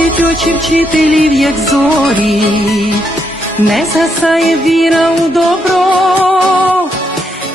сяють очі вчителів, як зорі, не згасає віра у добро,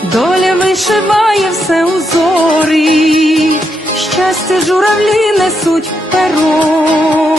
доля вишиває все у зорі, щастя журавлі несуть перо,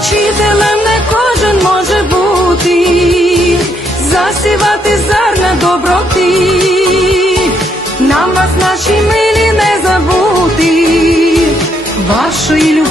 вчителем не кожен може бути, засівати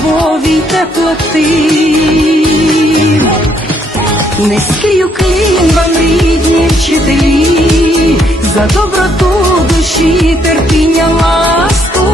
любові й теплоти. Низький уклін вам рідні вчителі, за доброту душі, терпіння, ласку,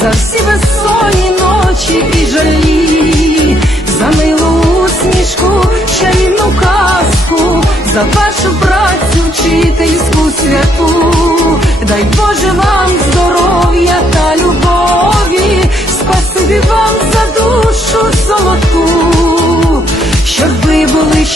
за всі безсонні ночі і жалі, за милу усмішку, чарівну казку, за вашу працю вчительську святу, дай Боже вам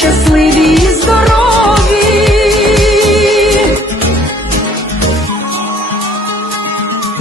щасливі і здорові.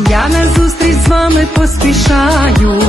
Я на зустріч з вами поспішаю,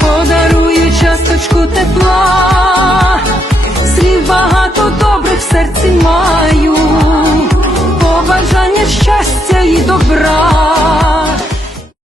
подарую часточку тепла, слів багато добрих в серці маю, побажання щастя і добра.